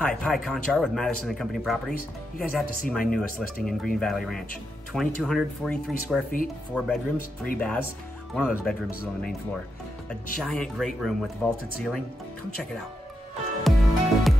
Hi, Pie Konchar with Madison and Company Properties. You guys have to see my newest listing in Green Valley Ranch. 2,243 square feet, four bedrooms, three baths. One of those bedrooms is on the main floor. A giant great room with vaulted ceiling. Come check it out.